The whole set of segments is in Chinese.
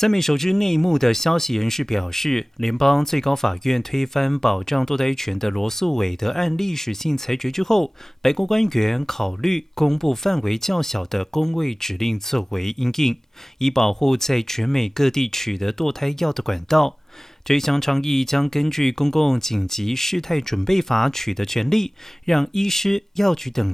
三名熟知内幕的消息人士表示，联邦最高法院推翻保障堕胎权的罗素韦德案历史性裁决之后，白宫官员考虑公布范围较小的公卫指令作为应应，以保护在全美各地取得堕胎药的管道。这一项倡议将根据《公共紧急事态准备法》取得权利，让医师、药局等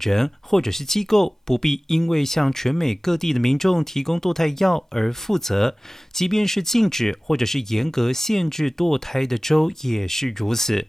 人或者是机构不必因为向全美各地的民众提供堕胎药而负责，即便是禁止或者是严格限制堕胎的州也是如此。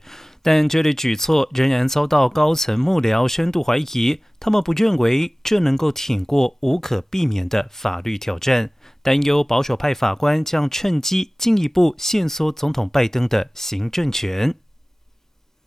但这类举措仍然遭到高层幕僚深度怀疑，他们不认为这能够挺过无可避免的法律挑战。担忧保守派法官将趁机进一步限缩总统拜登的行政权。